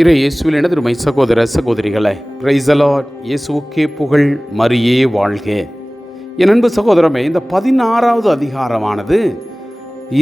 இறை இயேசுவில் எனது சகோதர சகோதரிகளே பிரைசலாட் இயேசுக்கே புகழ் மரியே வாழ்க. என் அன்பு சகோதரமே இந்த பதினாறாவது அதிகாரமானது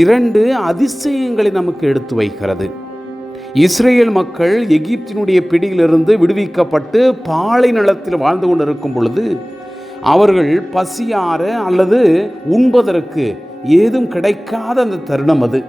இரண்டு அதிசயங்களை நமக்கு எடுத்து வைக்கிறது. இஸ்ரேல் மக்கள் எகிப்தினுடைய பிடியிலிருந்து விடுவிக்கப்பட்டு பாலை நிலத்தில் வாழ்ந்து கொண்டிருக்கும் பொழுது அவர்கள் பசியார அல்லது உண்பதற்கு ஏதும் கிடைக்காத அந்த தருணம் அது.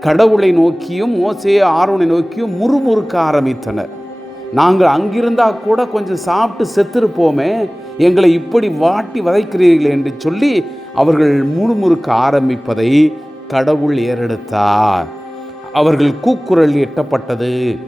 கடவுளை நோக்கியும் மோசையை ஆரோனை நோக்கியும் முறுமுறுக்க ஆரம்பித்தனர். நாங்கள் அங்கிருந்தா கூட கொஞ்சம் சாப்பிட்டு செத்துருப்போமே எங்களை இப்படி வாட்டி வதைக்கிறீர்கள் என்று சொல்லி அவர்கள் முறுமுறுக்க ஆரம்பிப்பதை கடவுள் ஏறெடுத்தார். அவர்கள் கூக்குரல் எட்டப்பட்டது.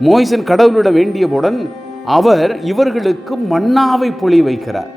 மோய்சன் கடவுளிடம் வேண்டியவுடன் அவர் இவர்களுக்கு மன்னாவை பொழி வைக்கிறார்.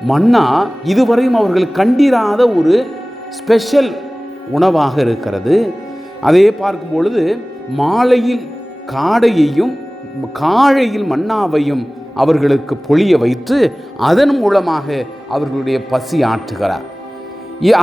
மன்னா இதுவரையும் அவர்கள் கண்டிராத ஒரு ஸ்பெஷல் உணவாக இருக்கிறது. அதே பார்க்கும் பொழுது மாலையில் காடையையும் காழையில் மன்னாவையும் அவர்களுக்கு பொழிய வைத்து அதன் மூலமாக அவர்களுடைய பசி ஆற்றுகிறார்.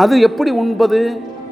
அது எப்படி உண்பது?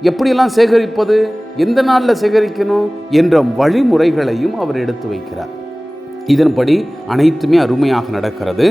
எப்படியெல்லாம் சேகரிப்பது? எந்த நாளில் சேகரிக்கணும்? என்ற வழிமுறைகளையும் அவர் எடுத்து வைக்கிறார். இதன்படி அனைத்துமே அருமையாக நடக்கிறது.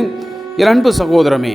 என் அன்பு சகோதரமே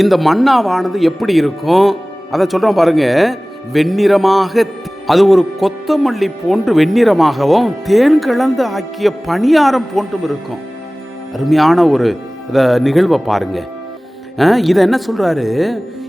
இந்த மன்னாவானது எப்படி இருக்கும்? அதை சொல்கிறோம் பாருங்கள் வெண்ணிறமாக அது ஒரு கொத்தமல்லி போன்று வெண்ணிறமாகவும் தேன் கலந்து ஆக்கிய பணியாரம் போன்றும் இருக்கும். அருமையான ஒரு இதை நிகழ்வை பாருங்க. இதை என்ன சொல்றாரு?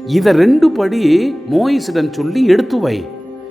இதை ரெண்டு படி மோயிசிடம் சொல்லி எடுத்து வை.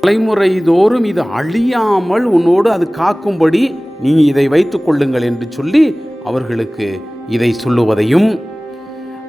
தலைமுறை தோறும் இது அழியாமல் உன்னோடு அது காக்கும்படி நீ இதை வைத்துக் கொள்ளுங்கள் என்று சொல்லி அவர்களுக்கு இதை சொல்லுவதையும்.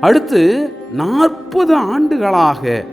அடுத்து நாற்பது ஆண்டுகளாக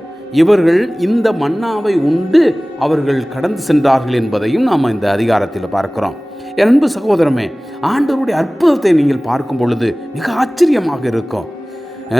இவர்கள் இந்த மன்னாவை உண்டு அவர்கள் கடந்து சென்றார்கள் என்பதையும் நாம் இந்த அதிகாரத்தில் பார்க்கிறோம். என் அன்பு சகோதரமே ஆண்டவருடைய அற்புதத்தை நீங்கள் பார்க்கும் பொழுது மிக ஆச்சரியமாக இருக்கும்.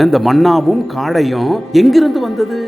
இந்த மன்னாவும் காடையும் எங்கிருந்து வந்தது?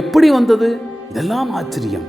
எப்படி வந்தது? இதெல்லாம் ஆச்சரியம்.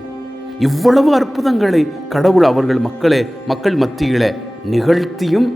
இவ்வளவு அற்புதங்களை கடவுள் அவர்கள் மக்களே மக்கள் மத்தியிலே நிகழ்த்தியும்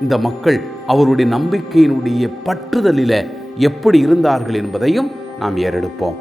இந்த மக்கள் அவருடைய நம்பிக்கையினுடைய பற்றுதலில் எப்படி இருந்தார்கள் என்பதையும் நாம் ஏறெடுப்போம்.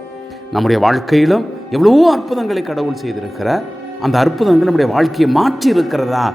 நம்முடைய வாழ்க்கையிலும் எவ்வளவோ அற்புதங்களை கடவுள் செய்திருக்கிறார். அந்த அற்புதங்கள் நம்முடைய வாழ்க்கையை மாற்றி இருக்கிறதா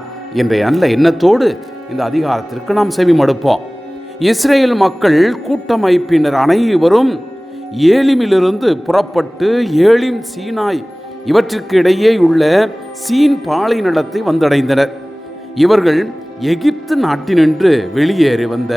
என்ற நல்ல எண்ணத்தோடு இந்த அதிகாரத்திற்கு நாம் செவி மடுப்போம் இஸ்ரேல் மக்கள் கூட்டமைப்பினர் அனைவரும் ஏலிமிலிருந்து புறப்பட்டு ஏலிம் சீனாய் இவற்றிற்கு இடையே உள்ள சீன் பாலை நிலத்தை வந்தடைந்தனர். இவர்கள் எகிப்து நாட்டினின்று வெளியேறி வந்த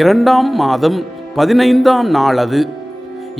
இரண்டாம் மாதம் பதினைந்தாம் நாள் அது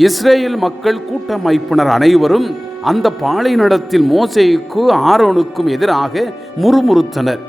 இஸ்ரேல் மக்கள் கூட்டமைப்பினர் அனைவரும் அந்த பாலைநடத்தில் மோசேக்கு ஆரோனுக்கும் எதிராக முறுமுறுத்தனர்.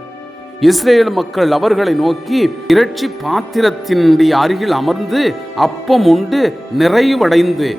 இஸ்ரேல் மக்கள் அவர்களை நோக்கி இறைச்சி பாத்திரத்தினுடைய அருகில் அமர்ந்து அப்பம் உண்டு நிறைவடைந்து.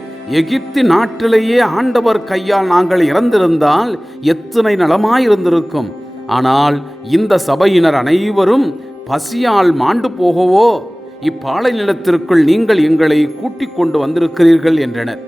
எகிப்து நாட்டிலேயே ஆண்டவர் கையால் நாங்கள் இறந்திருந்தால் எத்தனை நலமாயிருந்திருக்கும்? ஆனால் இந்த சபையினர் அனைவரும் பசியால் மாண்டு போகவோ? இப்பாலை நிலத்திற்குள் நீங்கள் எங்களை கூட்டிக் கொண்டு வந்திருக்கிறீர்கள் என்றனர்.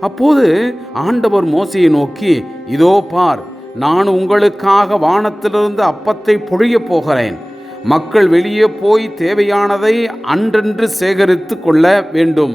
அப்போது ஆண்டவர் மோசையை நோக்கி இதோ பார் நான் உங்களுக்காக வானத்திலிருந்து அப்பத்தை பொழியப் போகிறேன். மக்கள் வெளியே போய் தேவையானதை அன்றென்று சேகரித்து கொள்ள வேண்டும்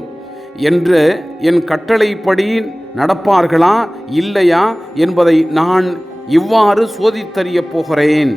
என்று என் கட்டளைப்படி நடப்பார்களா இல்லையா என்பதை நான் இவ்வாறு சோதித்தறியப் போகிறேன்.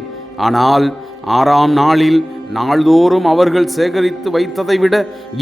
ஆனால் ஆறாம் நாளில் நாள்தோறும் அவர்கள் சேகரித்து வைத்ததை விட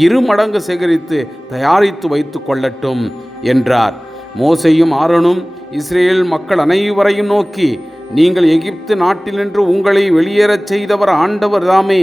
இரு மடங்கு சேகரித்து தயாரித்து வைத்து கொள்ளட்டும் என்றார். மோசையும் ஆரனும் இஸ்ரேல் மக்கள் அனைவரையும் நோக்கி நீங்கள் எகிப்து நாட்டினின்று உங்களை வெளியேறச் செய்தவர் ஆண்டவர் தாமே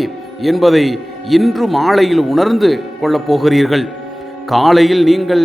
என்பதை இன்று மாலையில் உணர்ந்து கொள்ளப் போகிறீர்கள். காலையில் நீங்கள்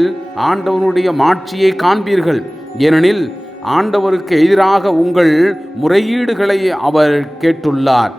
ஆண்டவனுடைய மாட்சியை காண்பீர்கள். ஏனெனில் ஆண்டவருக்கு எதிராக உங்கள் முறையீடுகளை அவர் கேட்டுள்ளார்.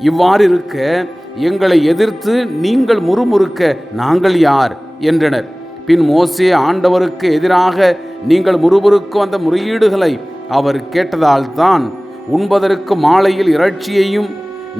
இவ்வாறு இருக்க எங்களை எதிர்த்து நீங்கள் முறுமுறுக்க நாங்கள் யார்? என்றனர். பின் மோசே ஆண்டவருக்கு எதிராக நீங்கள் முறுமுறுக்கு வந்த முறையீடுகளை அவர் கேட்டதால் தான் உண்பதற்கு மாலையில் இறைச்சியையும்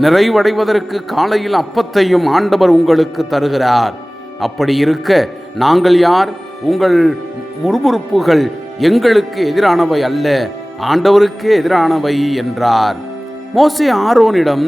நிறைவடைவதற்கு காலையில் அப்பத்தையும் ஆண்டவர் உங்களுக்கு தருகிறார். அப்படி இருக்க நாங்கள் யார்? உங்கள் முறுமுறுப்புகள் எங்களுக்கு எதிரானவை அல்ல ஆண்டவருக்கே எதிரானவை என்றார். மோசே ஆரோனிடம்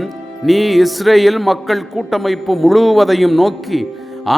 நீ இஸ்ரேல் மக்கள் கூட்டமைப்பு முழுவதையும் நோக்கி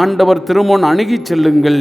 ஆண்டவர் திருமுன் அணுகிச் செல்லுங்கள்.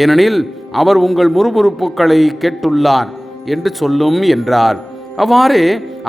ஏனெனில் அவர் உங்கள் முறுமுறுப்புகளை கேட்டுள்ளார் என்று சொல்லும் என்றார். அவ்வாறே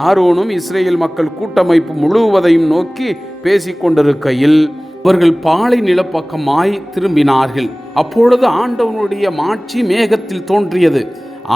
ஆரோனும் இஸ்ரேல் மக்கள் கூட்டமைப்பு முழுவதையும் நோக்கி பேசிக் கொண்டிருக்கையில் அவர்கள் பாலை நிலப்பக்கமாய் திரும்பினார்கள். அப்பொழுது ஆண்டவனுடைய மாட்சி மேகத்தில் தோன்றியது.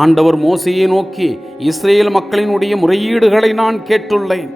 ஆண்டவர் மோசையை நோக்கி இஸ்ரேல் மக்களினுடைய முறையீடுகளை நான் கேட்டுள்ளேன்.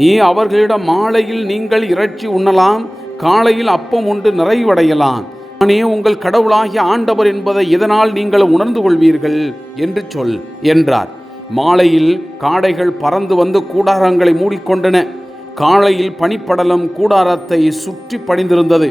நீ அவர்களிடம் மாலையில் நீங்கள் இறைச்சி உண்ணலாம் காலையில் அப்பம் உண்டு நிறைவடையலாம். நானே உங்கள் கடவுளாகிய ஆண்டவர் என்பதை இதனால் நீங்கள் உணர்ந்து கொள்வீர்கள் என்று சொல் என்றார். மாலையில் காடைகள் பறந்து வந்து கூடாரங்களை மூடிக்கொண்டன. காலையில் பனிப்படலம் கூடாரத்தை சுற்றி பணிந்திருந்தது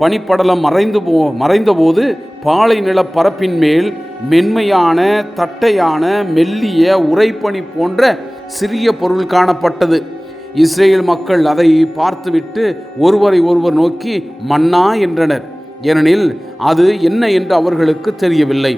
பனிப்படலம் மறைந்து போ மறைந்தபோது பாலை நிலப்பரப்பின் மேல் மென்மையான தட்டையான மெல்லிய உரைப்பனி போன்ற சிறிய பொருள் காணப்பட்டது. இஸ்ரேல் மக்கள் அதை பார்த்துவிட்டு ஒருவரை ஒருவர் நோக்கி மன்னா என்றனர். ஏனெனில் அது என்ன என்று அவர்களுக்கு தெரியவில்லை.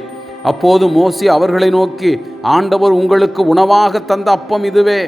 அப்போது மோசி அவர்களை நோக்கி ஆண்டவர் உங்களுக்கு உணவாக தந்த அப்பம் இதுவே.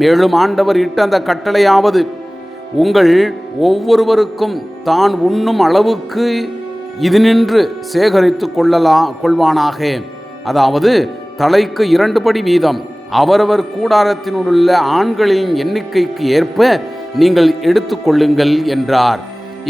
மேலும் ஆண்டவர் இட்ட அந்த கட்டளையாவது உங்கள் ஒவ்வொருவருக்கும் தான் உண்ணும் அளவுக்கு இது நின்று சேகரித்து கொள்ளலா கொள்வானாக. அதாவது தலைக்கு இரண்டு படி வீதம் அவரவர் கூடாரத்தினுள்ள ஆண்களின் எண்ணிக்கைக்கு ஏற்ப நீங்கள் எடுத்துக்கொள்ளுங்கள் என்றார்.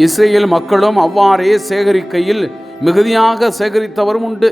இஸ்ரேல் மக்களும் அவ்வாறே சேகரிக்கையில் மிகுதியாக சேகரித்தவரும் உண்டு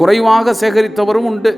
குறைவாக சேகரித்தவரும் உண்டு.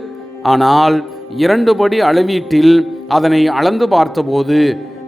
ஆனால் இரண்டு படி அளவீட்டில் அதனை அளந்து பார்த்தபோது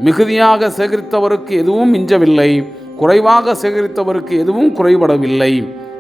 மிகுதியாக சேகரித்தவருக்கு எதுவும் மிஞ்சவில்லை குறைவாக சேகரித்தவருக்கு எதுவும் குறைபடவில்லை.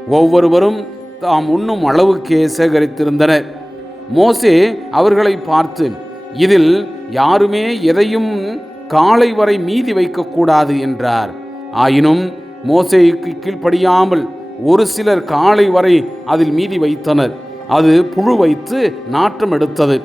ஒவ்வொருவரும் தாம் உண்ணும் அளவுக்கே சேகரித்திருந்தனர். மோசே அவர்களை பார்த்து இதில் யாருமே எதையும் காலை வரை மீதி வைக்கக்கூடாது என்றார். ஆயினும் மோசேக்கு கீழ்ப்படியாமல் ஒரு சிலர் காலை வரை அதில் மீதி வைத்தனர். அது புழு வைத்து நாற்றம் எடுத்தது.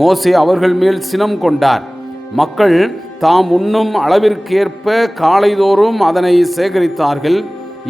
மோசே அவர்கள் மேல் சினம் கொண்டார். மக்கள் தாம் உண்ணும் அளவிற்கேற்ப காலைதோறும் அதனை சேகரித்தார்கள்.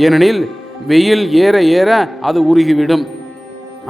ஏனெனில் வெயில் ஏற ஏற அது உருகிவிடும்.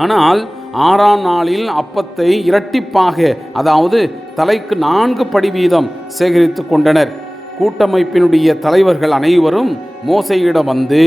ஆனால் ஆறாம் நாளில் அப்பத்தை இரட்டிப்பாக அதாவது தலைக்கு நான்கு படி வீதம் சேகரித்து கொண்டனர். கூட்டமைப்பினுடைய தலைவர்கள் அனைவரும் மோசையிடம் வந்து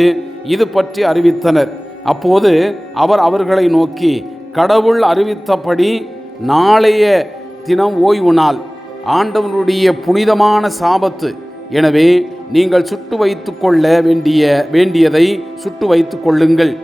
இது பற்றி அறிவித்தனர். அப்போது அவர் அவர்களை நோக்கி கடவுள் அறிவித்தபடி நாளைய தினம் ஓய்வு நாள். ஆண்டவனுடைய புனிதமான சாபத்து. எனவே நீங்கள் சுட்டு வைத்து கொள்ள வேண்டிய வேண்டியதை சுட்டு வைத்து கொள்ளுங்கள்.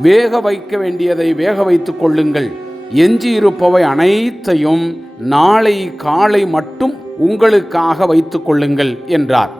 வேக வைக்க வேண்டியதை வேக வைத்து கொள்ளுங்கள். எஞ்சியிருப்பவை அனைத்தையும் நாளை காலை மட்டும் உங்களுக்காக வைத்து கொள்ளுங்கள் என்றார்.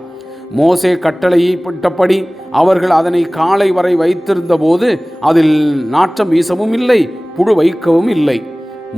மோசே கட்டளையை பட்டபடி அவர்கள் அதனை காலை வரை வைத்திருந்த போது அதில் நாற்றம் வீசவும் இல்லை புழு வைக்கவும் இல்லை.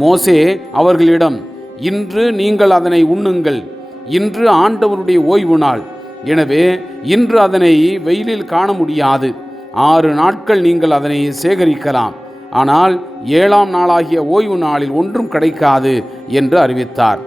மோசே அவர்களிடம் இன்று நீங்கள் அதனை உண்ணுங்கள். இன்று ஆண்டவருடைய ஓய்வு நாள். எனவே இன்று அதனை வெயிலில் காண முடியாது. ஆறு நாட்கள் நீங்கள் அதனை சேகரிக்கலாம். ஆனால் ஏழாம் நாளாகிய ஓய்வு நாளில் ஒன்றும் கிடைக்காது என்று அறிவித்தார்.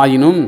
ஆயினும்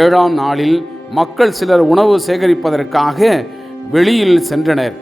ஏழாம் நாளில் மக்கள் சிலர் உணவு சேகரிப்பதற்காக வெளியில் சென்றனர்.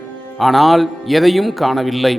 ஆனால் எதையும் காணவில்லை.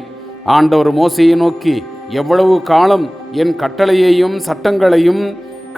ஆண்டவர் மோசையை நோக்கி எவ்வளவு காலம் என் கட்டளையையும் சட்டங்களையும்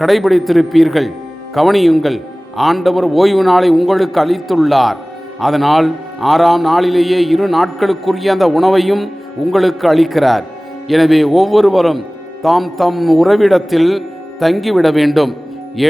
கடைபிடித்திருப்பீர்கள்? கவனியுங்கள் ஆண்டவர் ஓய்வு நாளை உங்களுக்கு அளித்துள்ளார். அதனால் ஆறாம் நாளிலேயே இரு நாட்களுக்குரிய அந்த உணவையும் உங்களுக்கு அளிக்கிறார். எனவே ஒவ்வொருவரும் தாம் தம் உறவிடத்தில் தங்கிவிட வேண்டும்.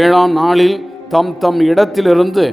ஏழாம் நாளில் தம் தம் இடத்திலிருந்து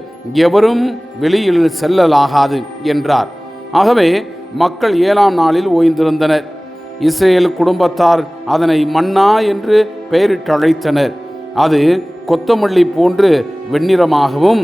எவரும் வெளியில் செல்லலாகாது என்றார். ஆகவே மக்கள் ஏழாம் நாளில் ஓய்ந்திருந்தனர். இஸ்ரேல் குடும்பத்தார் அதனை மன்னா என்று பெயரிட்டழைத்தனர். அது கொத்தமல்லி போன்று வெண்ணிறமாகவும்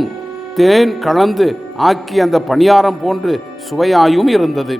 தேன் கலந்து ஆக்கி அந்த பணியாரம் போன்று சுவையாயும் இருந்தது.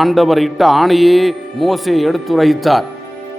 ஆண்டவர் இட்ட ஆணையே மோசே எடுத்துரைத்தார்.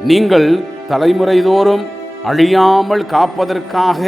நீங்கள் தலைமுறைதோறும் அழியாமல் காப்பதற்காக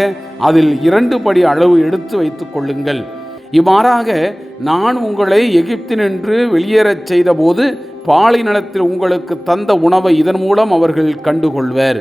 அதில் இரண்டு படி அளவு எடுத்து வைத்துக் கொள்ளுங்கள். இவ்வாறாக நான் உங்களை எகிப்தினின்று வெளியேறச் செய்தபோது பாலை நிலத்தில் உங்களுக்கு தந்த உணவை இதன் மூலம் அவர்கள் கண்டுகொள்வர்.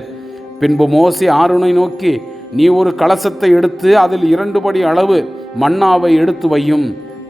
பின்பு மோசி ஆறுனை நோக்கி நீ ஒரு கலசத்தை எடுத்து அதில் இரண்டு படி அளவு மன்னாவை எடுத்து வையும்.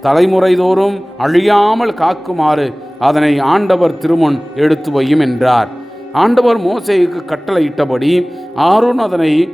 தலைமுறைதோறும் அழியாமல் காக்குமாறு அதனை ஆண்டவர் திருமன் எடுத்து வையும் என்றார். ஆண்டவர் மோசேக்கு கட்டளையிட்டபடி ஆரோன் அதனை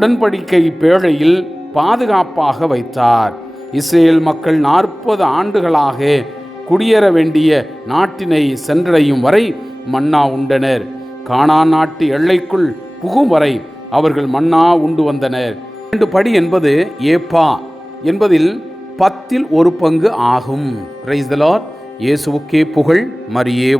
உடன்படிக்கை பேழையில் பாதுகாப்பாக வைத்தார். இஸ்ரேல் மக்கள் நாற்பது ஆண்டுகளாக குடியேற வேண்டிய நாட்டினை சென்றடையும் வரை மன்னா உண்டனர். காணா நாட்டு எல்லைக்குள் புகும் வரை அவர்கள் மன்னா உண்டு வந்தனர். இரண்டு படி என்பது ஏப்பா என்பதில் பத்தில் ஒரு பங்கு ஆகும். பிரைஸ் த இயேசுவுக்கே புகழ் மரியே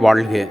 வாழ்க.